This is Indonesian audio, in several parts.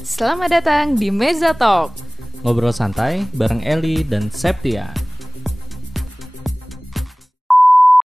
Selamat datang di Meza Talk. Ngobrol santai bareng Eli dan Septia.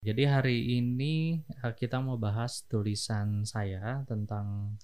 Jadi hari ini eh, kita mau bahas tulisan saya tentang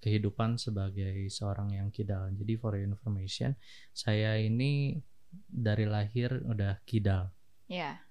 kehidupan sebagai seorang yang kidal. Jadi for your information, saya ini dari lahir udah kidal. Ya,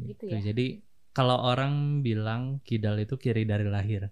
Gitu ya. Jadi kalau orang bilang kidal itu kiri dari lahir.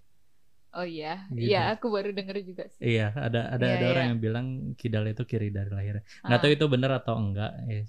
Oh iya, Gitu. iya aku baru denger juga sih. Iya, ada ada Iya, ada orang iya. yang bilang kidal itu kiri dari lahir. Nggak Ah, tahu itu benar atau enggak. Ya.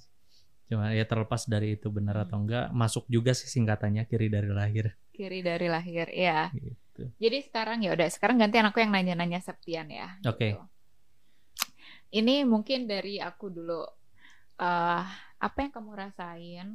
Cuma ya terlepas dari itu benar Hmm. atau enggak, masuk juga sih singkatannya kiri dari lahir. kiri dari lahir, ya. Gitu. Jadi sekarang ya udah, sekarang gantian aku yang nanya-nanya Septian ya. Oke. gitu. Ini mungkin dari aku dulu. eh apa yang kamu rasain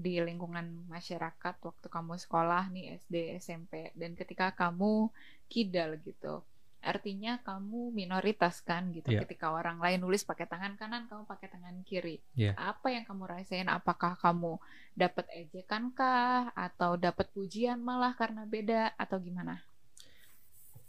di lingkungan masyarakat waktu kamu sekolah nih SD, SMP dan ketika kamu kidal gitu. Artinya kamu minoritas kan gitu. Iya. Ketika orang lain nulis pakai tangan kanan, kamu pakai tangan kiri. Iya. Apa yang kamu rasain? Apakah kamu dapat ejekan kah atau dapat pujian malah karena beda atau gimana?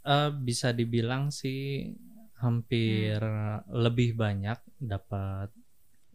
Eh, bisa dibilang sih hampir Hmm. lebih banyak dapat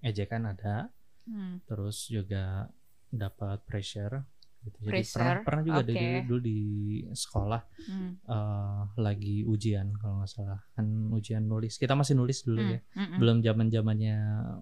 ejekan ada, Hmm. terus juga dapat pressure. Gitu. Jadi Pressure, pernah pernah juga oke. dulu, dulu di sekolah Hmm. eh, lagi ujian kalau nggak salah kan ujian nulis. Kita masih nulis dulu ya. Hmm. Mm-mm. belum zaman zamannya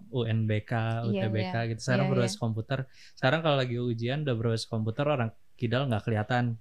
UNBK, Iya, UTBK iya. gitu. Sekarang Iya, berbasis komputer. Sekarang kalau lagi ujian udah berbasis komputer orang kidal nggak kelihatan.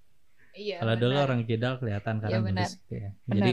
Iya, kalau dulu orang kidal kelihatan karena Iya, benar. nulis gitu ya. Benar. Jadi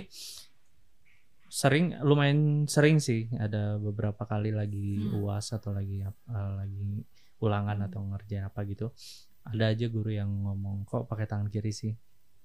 sering lumayan sering sih ada beberapa kali lagi Hmm. UAS atau lagi eh, lagi ulangan Hmm. atau ngerjain apa gitu. Ada aja guru yang ngomong kok pakai tangan kiri sih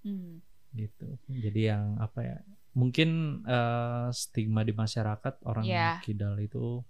Hmm. gitu. Jadi yang apa ya? Mungkin eh, stigma di masyarakat orang Iya. kidal itu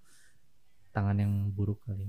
tangan yang buruk kali.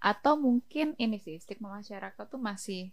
Atau mungkin ini sih stigma masyarakat tuh masih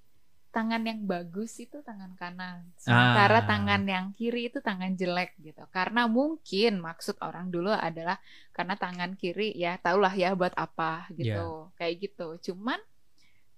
tangan yang bagus itu tangan kanan, sementara Ah. tangan yang kiri itu tangan jelek gitu. Karena mungkin maksud orang dulu adalah karena tangan kiri ya tahulah ya buat apa gitu, kayak gitu. Cuman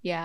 ya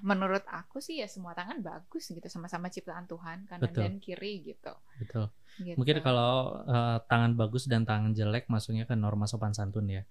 menurut aku sih ya semua tangan bagus gitu sama-sama ciptaan Tuhan kanan Betul. dan kiri gitu. Betul. gitu. Mungkin kalau eh, tangan bagus dan tangan jelek masuknya ke norma sopan santun ya.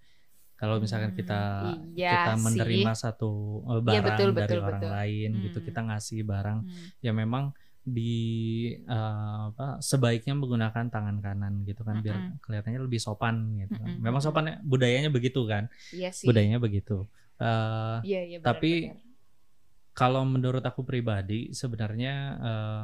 Kalau misalkan Hmm, kita iya kita sih. menerima satu eh, Iya, barang betul, dari betul, orang betul. lain gitu, Hmm. kita ngasih barang Hmm. ya memang di eh, apa sebaiknya menggunakan tangan kanan gitu kan biar Mm-mm. kelihatannya lebih sopan gitu kan. Mm-mm, Memang mm-mm. sopan budayanya begitu kan. Iya sih. Budayanya begitu. Eh, Iya, iya Tapi- kalau menurut aku pribadi sebenarnya eh,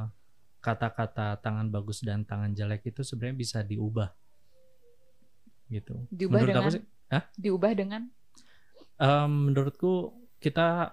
kata-kata tangan bagus dan tangan jelek itu sebenarnya bisa diubah gitu diubah menurut dengan aku sih diubah dengan em, menurutku kita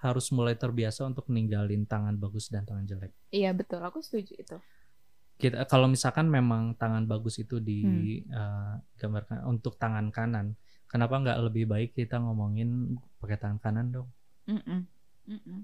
harus mulai terbiasa untuk ninggalin tangan bagus dan tangan jelek iya betul aku setuju itu kita kalau misalkan memang tangan bagus itu Hmm. digambarkan untuk tangan kanan kenapa nggak lebih baik kita ngomongin pakai tangan kanan dong Mm-mm. Mm-mm.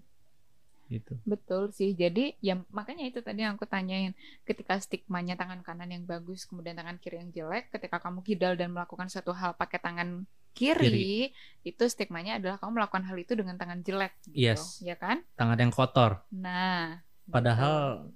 Gitu. Betul sih. Jadi ya makanya itu tadi yang aku tanyain. Ketika stigmanya tangan kanan yang bagus kemudian tangan kiri yang jelek ketika kamu kidal dan melakukan suatu hal pakai tangan kiri, itu stigmanya adalah kamu melakukan hal itu dengan tangan jelek gitu. Yes. ya kan? Tangan yang kotor. Nah Padahal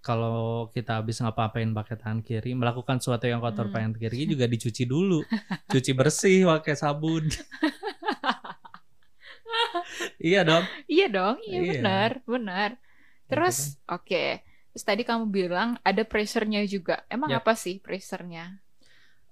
kalau kita habis ngapa-ngapain pakai tangan kiri, melakukan sesuatu yang kotor Hmm. pakai tangan kiri juga dicuci dulu, cuci bersih pakai sabun. iya dong. iya dong iya, Iya. benar benar terus oke terus tadi kamu bilang ada pressure-nya juga emang Yap. apa sih pressure-nya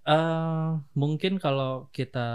Eh, mungkin kalau kita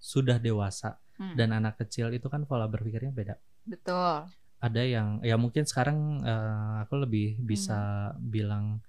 sudah dewasa Hmm, dan anak kecil itu kan pola berpikirnya beda. betul Ada yang ya mungkin sekarang eh, aku lebih Hmm. bisa bilang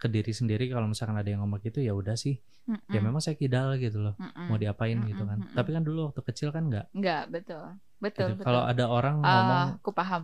ke diri sendiri kalau misalkan ada yang ngomong gitu ya udah sih, ya Mm-mm. memang saya kidal gitu loh. Mm-mm. Mau diapain gitu Mm-mm, kan. mm-mm. Tapi kan dulu waktu kecil kan nggak Enggak, betul. Betul, gitu. betul. Kalau ada orang Ah, ngomong aku paham.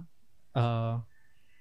eh,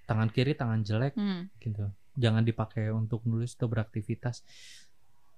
tangan kiri tangan jelek Hmm. gitu jangan dipakai untuk nulis atau beraktivitas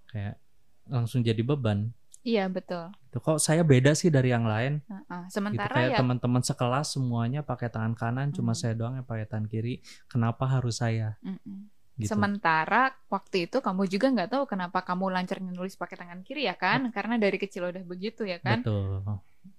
kayak langsung jadi beban Iya, betul. Tuh, kok saya beda sih dari yang lain Heeh. gitu Sementara kayak ya teman-teman sekelas semuanya pakai tangan kanan cuma Hmm. saya doang yang pakai tangan kiri kenapa harus saya Mm-mm. Gitu Sementara waktu itu kamu juga nggak tahu kenapa kamu lancarnya nulis pakai tangan kiri ya kan? Karena dari kecil udah begitu ya kan? betul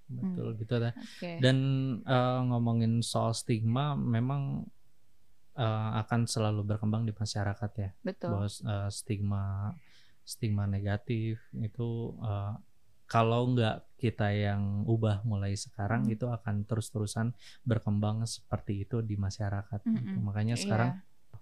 betul gitu dah Oke. dan eh, ngomongin soal stigma memang uh, akan selalu berkembang di masyarakat ya betul bahwa uh, stigma stigma negatif itu uh, kalau nggak kita yang ubah mulai sekarang Hmm. itu akan terus-terusan berkembang seperti itu di masyarakat gitu. Mm-mm. makanya Iya. sekarang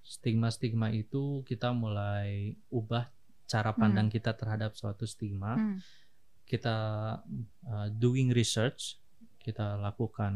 stigma-stigma itu kita mulai ubah cara pandang kita terhadap suatu stigma Hmm. kita uh, doing research, kita lakukan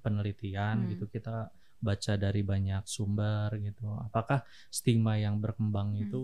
penelitian Hmm. gitu, kita baca dari banyak sumber gitu. Apakah stigma yang berkembang Hmm. itu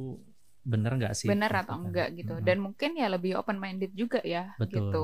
benar nggak sih? benar gitu atau kan? enggak gitu Mm-mm. dan mungkin ya lebih open minded juga ya Betul. gitu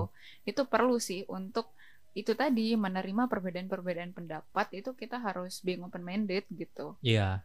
itu perlu sih untuk itu tadi menerima perbedaan-perbedaan pendapat itu kita harus being open minded gitu Iya.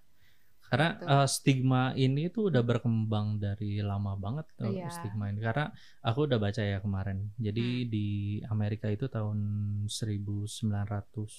Karena Gitu. uh, stigma ini tuh udah berkembang dari lama banget tuh Iya. stigma ini. Karena aku udah baca ya kemarin. Jadi Hmm. di Amerika itu tahun 1940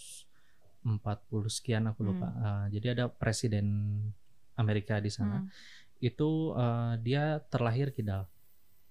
sekian aku lupa. Uh, jadi ada presiden Amerika di sana. Hmm. Itu uh, dia terlahir kidal.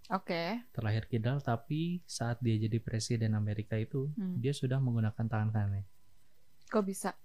oke Terlahir kidal tapi saat dia jadi presiden Amerika itu Hmm. dia sudah menggunakan tangan kanannya. kok bisa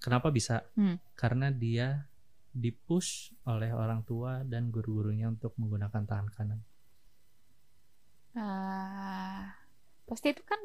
Kenapa bisa? Hmm. Karena dia dipush oleh orang tua dan guru-gurunya untuk menggunakan tangan kanan. Ah, pasti itu kan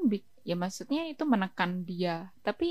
ya maksudnya itu menekan dia tapi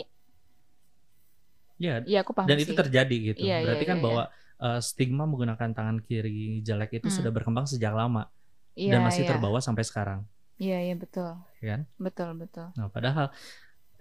Ya, ya aku paham dan sih itu terjadi gitu. Iya, Berarti kan iya, bahwa uh, stigma menggunakan tangan kiri jelek itu Hmm. sudah berkembang sejak lama Iya, dan masih iya. terbawa sampai sekarang, iya iya betul ya kan? betul betul Nah, padahal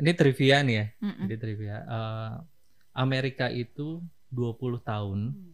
ini trivia nih ya. Mm-mm. Jadi trivia Uh, Amerika itu 20 tahun Hmm.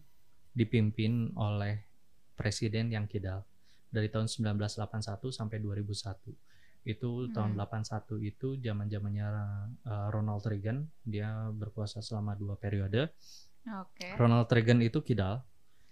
dipimpin oleh presiden yang kidal. Dari tahun 1981 sampai 2001 itu tahun Hmm. 81 itu zaman zamannya Ronald Reagan. Dia berkuasa selama dua periode. Oke. Ronald Reagan itu kidal.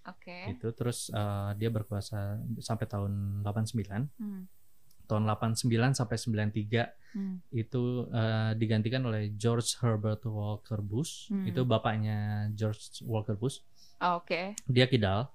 Oke. Itu terus uh, dia berkuasa sampai tahun 89 Hmm. Tahun 89 sampai 93 Hmm. itu uh, digantikan oleh George Herbert Walker Bush Hmm. itu bapaknya George Walker Bush Ah, oke dia kidal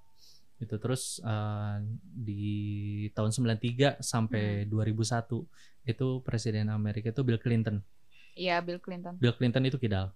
itu terus uh, di tahun 93 sampai 2001 itu presiden Amerika itu Bill Clinton. iya Bill Clinton Bill Clinton itu kidal.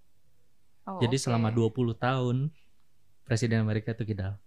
Oh, Jadi oke. selama 20 tahun presiden Amerika itu kidal.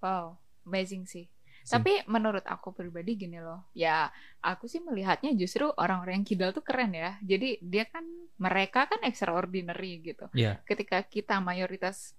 wow amazing sih Sih. Tapi menurut aku pribadi gini loh, ya aku sih melihatnya justru orang-orang yang kidal tuh keren ya. Jadi dia kan mereka kan extraordinary gitu. Iya. Ketika kita mayoritas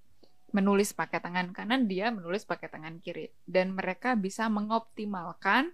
menulis pakai tangan kanan, dia menulis pakai tangan kiri, dan mereka bisa mengoptimalkan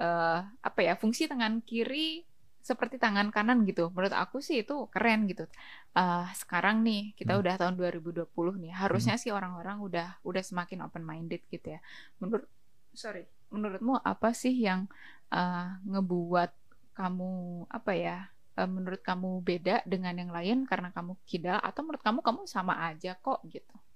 eh, apa ya fungsi tangan kiri seperti tangan kanan gitu. Menurut aku sih itu keren gitu. Eh, sekarang nih kita Hmm. udah tahun 2020 nih, harusnya sih orang-orang udah udah semakin open minded gitu ya. Menurut sorry, menurutmu apa sih yang eh, ngebuat kamu apa ya? eh, menurut kamu beda dengan yang lain karena kamu kidal atau menurut kamu kamu sama aja kok gitu?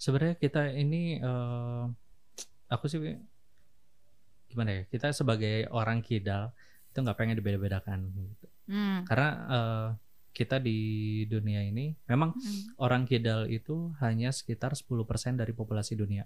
Sebenarnya kita ini eh, aku sih gimana ya? Kita sebagai orang kidal itu nggak pengen dibeda-bedakan gitu. Hmm. Karena eh, kita di dunia ini memang hmm, orang kidal itu hanya sekitar 10% dari populasi dunia.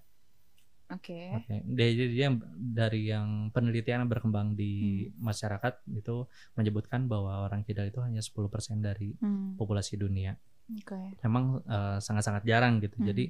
Oke. Oke, Jadi dia dari yang penelitian yang berkembang di masyarakat itu menyebutkan bahwa orang kidal itu hanya 10% dari Hmm, populasi dunia. Oke. Memang eh, sangat-sangat jarang gitu. Hmm. Jadi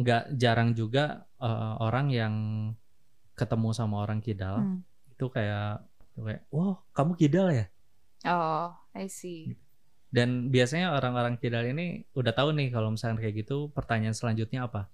nggak jarang juga eh, orang yang ketemu sama orang kidal Hmm. itu kayak kayak, wow kamu kidal ya? Oh, I see. Dan biasanya orang-orang kidal ini udah tahu nih kalau misalkan kayak gitu pertanyaan selanjutnya apa?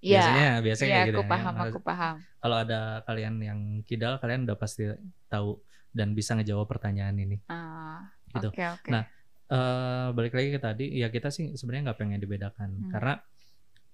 Iya. Biasanya biasanya Iya, kayak gitu aku ya. paham, Harus- aku paham. kalau ada kalian yang kidal kalian udah pasti tahu dan bisa ngejawab pertanyaan ini Ah, Gitu. Oke, oke. Nah, Eh balik lagi ke tadi ya kita sih sebenarnya nggak pengen dibedakan Hmm. karena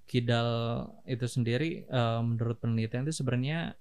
kidal itu sendiri eh, menurut penelitian itu sebenarnya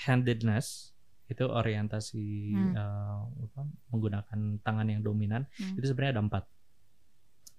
handedness itu orientasi Hmm. eh, apa, menggunakan tangan yang dominan Hmm. itu sebenarnya ada empat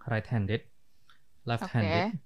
right handed left handed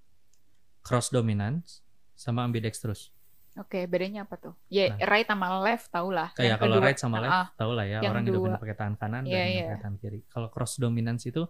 cross dominance sama ambidextrous Oke, bedanya apa tuh? Ya, Nah. right sama left tau lah. Kayak Yang kalau kedua- right sama left Ah, tau lah ya orang dua. dominan pakai tangan kanan Iya, dan iya. pakai tangan kiri. Kalau cross dominance itu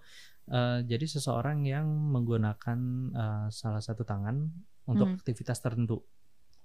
eh, jadi seseorang yang menggunakan eh, salah satu tangan untuk Hmm. aktivitas tertentu.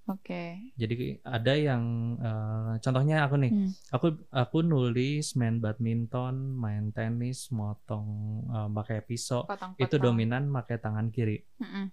Oke. Jadi ada yang eh, contohnya aku nih, Hmm. aku aku nulis main badminton, main tenis, motong eh, pakai pisau, Potong-potong. itu dominan pakai tangan kiri. Mm-mm.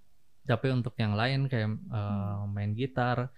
Tapi untuk yang lain kayak Hmm. main gitar,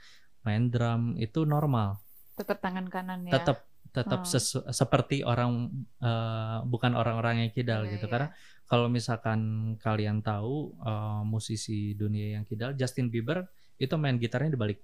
main drum itu normal. Tetap tangan kanan ya. Tetap tetap Oh. sesu- seperti orang eh, bukan orang-orang yang kidal Iya, gitu. iya. Karena kalau misalkan kalian tahu eh, musisi dunia yang kidal, Justin Bieber itu main gitarnya dibalik.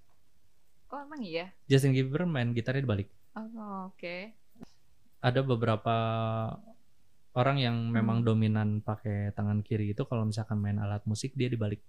Oh emang iya. Justin Bieber main gitarnya dibalik. Oh, oke. Ada beberapa orang yang memang Hmm. dominan pakai tangan kiri itu kalau misalkan main alat musik dia dibalik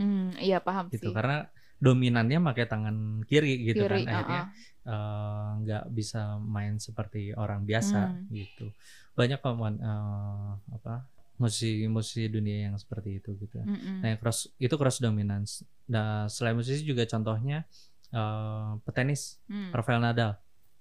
Hmm, iya paham gitu sih. karena dominannya pakai tangan kiri gitu Kiri, kan akhirnya eh, nggak bisa main seperti orang biasa Hmm. gitu banyak kawan eh, apa musisi-musisi dunia yang seperti itu gitu Mm-mm. nah yang cross itu cross dominance nah selain musisi juga contohnya eh, petenis Hmm, Rafael Nadal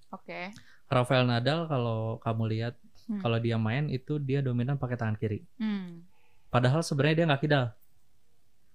Oke. Rafael Nadal kalau kamu lihat Hmm. kalau dia main itu dia dominan pakai tangan kiri Hmm. padahal sebenarnya dia nggak kidal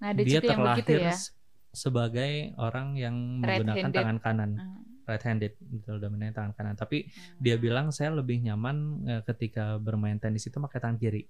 Nah, ada dia yang terlahir ya. se- sebagai orang yang menggunakan tangan kanan Hmm. right handed gitu dominannya tangan kanan tapi dia bilang saya lebih nyaman eh, ketika bermain tenis itu pakai tangan kiri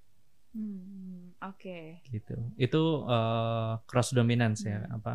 Hmm, Oke. gitu itu eh, cross dominance ya Hmm. apa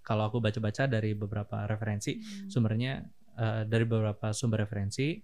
kalau aku baca-baca dari beberapa referensi Hmm. sumbernya eh, dari beberapa sumber referensi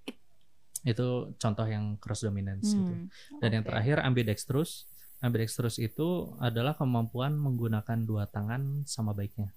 itu contoh yang cross dominance gitu Hmm, dan yang oke. terakhir ambidextrous ambidextrous itu adalah kemampuan menggunakan dua tangan sama baiknya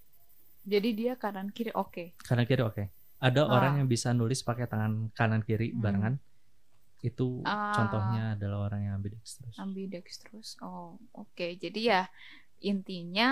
Jadi dia kanan kiri oke. kanan kiri oke ada Wah. orang yang bisa nulis pakai tangan kanan kiri Hmm. barengan itu Ah. contohnya adalah orang yang ambidextrous Ambidextrous. Oh, oke. Jadi ya intinya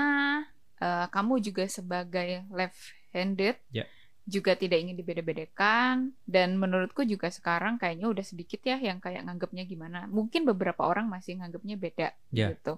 eh, kamu juga sebagai left-handed Ya. Juga tidak ingin dibeda-bedakan dan menurutku juga sekarang kayaknya udah sedikit ya yang kayak nganggapnya gimana. Mungkin beberapa orang masih nganggapnya beda Ya. gitu.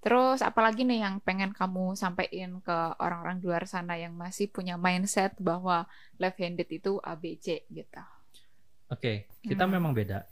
Terus apalagi nih yang pengen kamu sampaikan ke orang-orang di luar sana yang masih punya mindset bahwa left-handed itu ABC gitu. oke kita Hmm. memang beda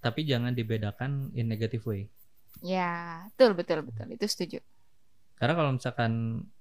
tapi jangan dibedakan in negative way Ya, betul betul betul itu setuju. karena kalau misalkan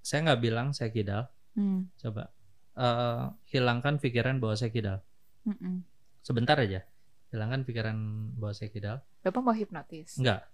saya nggak bilang saya kidal Hmm. coba eh, hilangkan pikiran bahwa saya kidal mm-mm. sebentar aja hilangkan pikiran bahwa saya kidal Bapak mau hipnotis? enggak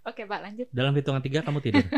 Oke, Pak, lanjut. dalam hitungan tiga kamu tidur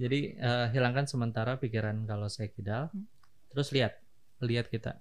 jadi eh, hilangkan sementara pikiran kalau saya kidal Hmm. terus lihat lihat kita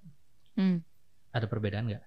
Hmm. ada perbedaan nggak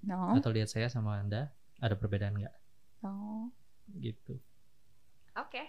No. atau lihat saya sama anda ada perbedaan nggak No. gitu Oke.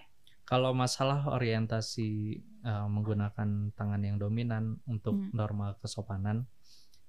kalau masalah orientasi eh, menggunakan tangan yang dominan untuk Hmm. norma kesopanan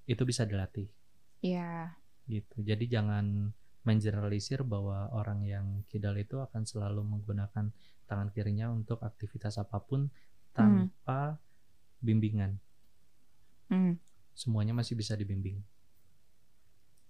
itu bisa dilatih Ya. gitu jadi jangan mengeneralisir bahwa orang yang kidal itu akan selalu menggunakan tangan kirinya untuk aktivitas apa pun tanpa bimbingan Hmm. semuanya masih bisa dibimbing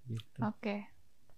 gitu Oke.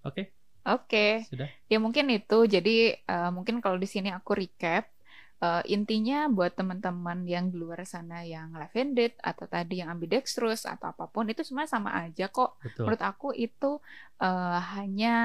oke Oke. sudah Ya mungkin itu. Jadi eh, mungkin kalau di sini aku recap. Eh, intinya buat teman-teman yang di luar sana yang left-handed atau tadi yang ambidextrous atau apa pun itu sebenarnya sama aja kok. betul Menurut aku itu eh, hanya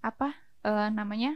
apa eh, namanya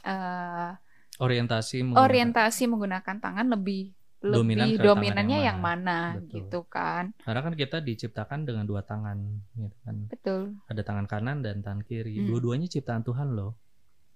eh, orientasi menggunakan- orientasi menggunakan tangan lebih Dominan lebih dominannya yang yang mana. mana, Betul. gitu kan. karena kan kita diciptakan dengan dua tangan gitu kan Betul. ada tangan kanan dan tangan kiri Hmm. dua-duanya ciptaan Tuhan loh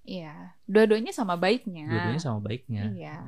Iya. Dua-duanya sama baiknya. dua-duanya sama baiknya Iya.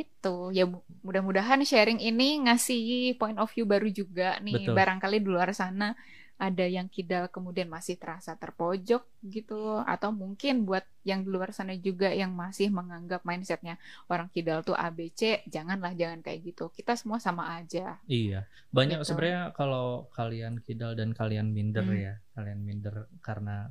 Itu ya mu- mudah-mudahan sharing ini ngasih point of view baru juga nih. Betul. Barangkali di luar sana ada yang kidal kemudian masih terasa terpojok gitu atau mungkin buat yang di luar sana juga yang masih menganggap mindsetnya orang kidal tuh ABC janganlah jangan kayak gitu kita semua sama aja Iya, banyak Gitu. sebenarnya kalau kalian kidal dan kalian minder Hmm. ya, kalian minder karena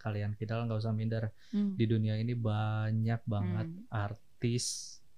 kalian kidal nggak usah minder. Hmm. Di dunia ini banyak banget Hmm. artis,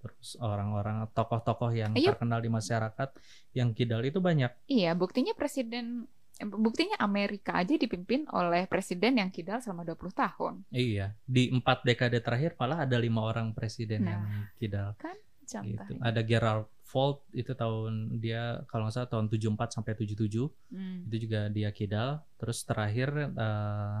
terus orang-orang tokoh-tokoh yang Iya. terkenal di masyarakat yang kidal itu banyak. iya buktinya presiden eh, buktinya Amerika aja dipimpin oleh presiden yang kidal selama 20 tahun Iya, di empat dekade terakhir malah ada lima orang presiden Nah, yang kidal. Gitu. contohnya Ada Gerald Ford itu tahun dia kalau nggak salah tahun 74 sampai 77 Hmm. itu juga dia kidal. Terus terakhir eh,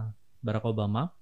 Barack Obama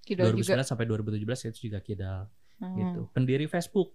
kidal 2009 juga sampai 2017 itu juga kidal Hmm. gitu. Pendiri Facebook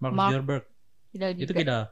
Mark, Mark Zuckerberg Kidal itu juga. kidal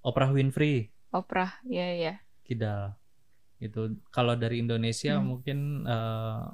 Oprah Winfrey Oprah, ya ya. kidal itu kalau dari Indonesia Hmm. mungkin eh,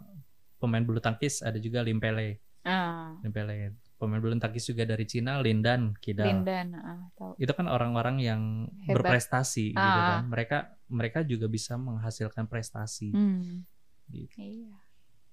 pemain bulu tangkis ada juga Lim Pele Ah, Lim Pele pemain bulu tangkis juga dari Cina Lindan kidal Lindan, ah, tahu. itu kan orang-orang yang Hebat. berprestasi gitu Ah. kan mereka mereka juga bisa menghasilkan prestasi Hmm. Gitu. Iya.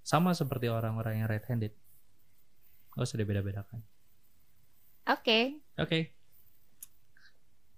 sama seperti orang-orang yang right handed oh sudah beda-bedakan Oke. oke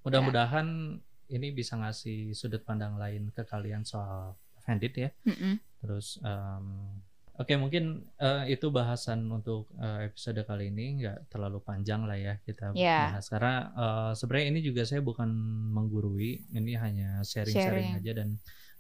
mudah-mudahan ini bisa ngasih sudut pandang lain ke kalian soal handed ya Mm-mm. terus em, oke mungkin eh, itu bahasan untuk eh, episode kali ini nggak terlalu panjang lah ya kita Ya. bahas karena eh, sebenarnya ini juga saya bukan menggurui ini hanya sharing-sharing Sharing. aja dan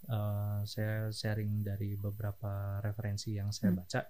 eh, saya sharing dari beberapa referensi yang saya Hmm. baca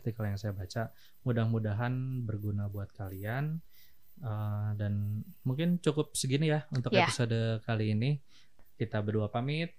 artikel yang saya baca mudah-mudahan berguna buat kalian Eh, dan mungkin cukup segini ya untuk Ya. episode kali ini kita berdua pamit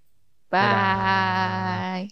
Bye.